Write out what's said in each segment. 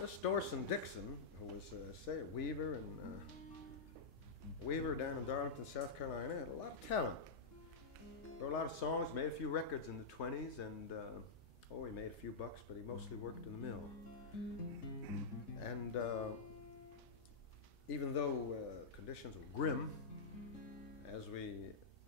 This Dorsey Dixon, who was, uh, say, a weaver and uh, weaver down in Darlington, South Carolina, had a lot of talent. Wrote a lot of songs, made a few records in the 20s, and uh, oh, he made a few bucks, but he mostly worked in the mill. And uh, even though uh, conditions were grim, as we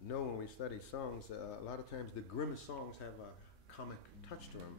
know when we study songs, uh, a lot of times the grimmest songs have a comic touch to them.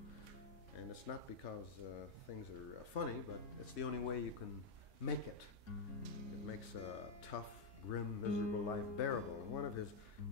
And it's not because uh, things are uh, funny, but it's the only way you can make it. It makes a tough, grim, miserable life bearable. And one of his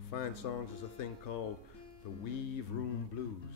fine songs is a thing called the Weave Room Blues.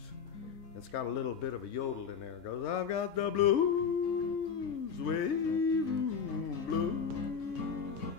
It's got a little bit of a yodel in there. It goes, I've got the blues, weave room blues.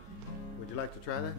Would you like to try that?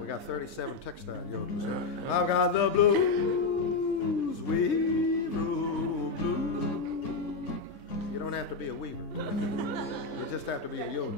We got 37 textile yodels. I've got the blues, weave have to be a yodel.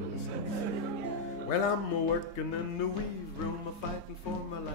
Well, I'm working in the weave room, a fighting for my life.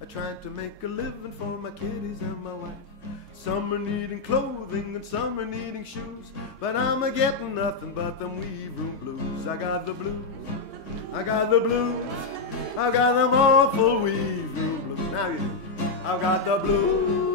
I tried to make a living for my kiddies and my wife. Some are needing clothing and some are needing shoes, but I'm a getting nothing but them weave room blues. I got the blues, I got the blues, I got them awful weave room blues. Now you do. I've got the blues,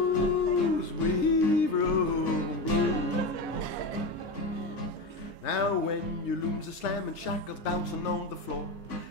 are slamming, shackles bouncing on the floor.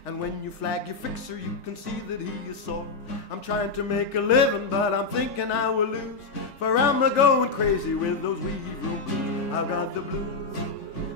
And when you flag your fixer, you can see that he is sore. I'm trying to make a living, but I'm thinking I will lose. For I'm a going crazy with those weave room blues. I've got the blues,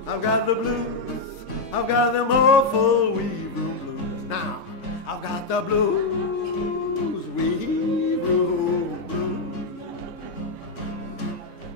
I've got the blues, I've got them awful weave room blues. Now, I've got the blues, room blues.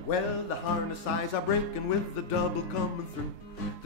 Well, the harness eyes are breaking with the double coming through.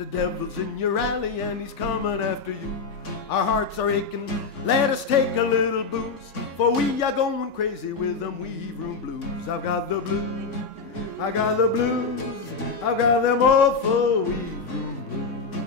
The devil's in your alley and he's coming after you. Our hearts are aching, let us take a little booze. For we are going crazy with them weave room blues. I've got the blues, I got the blues, I've got them awful weave room blues.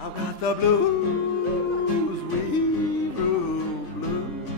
I've got the blues, weave room blues.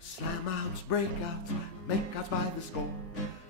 Slam outs, breakouts, makeouts by the score.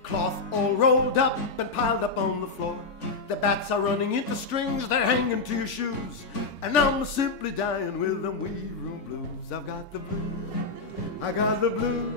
Cloth all rolled up and piled up on the floor. The bats are running into strings, they're hanging to your shoes. And I'm simply dying with them weave room blues. I've got the blues, I got the blues,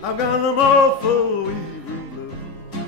I've got them awful weave room blues.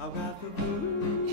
I've got the blues,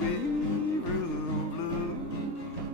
weave room blues.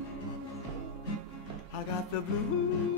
I got the blues.